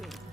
good.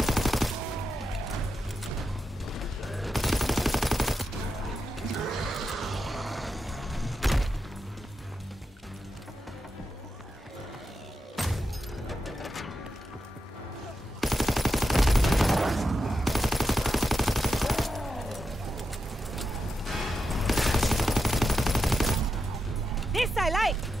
Minister, I like.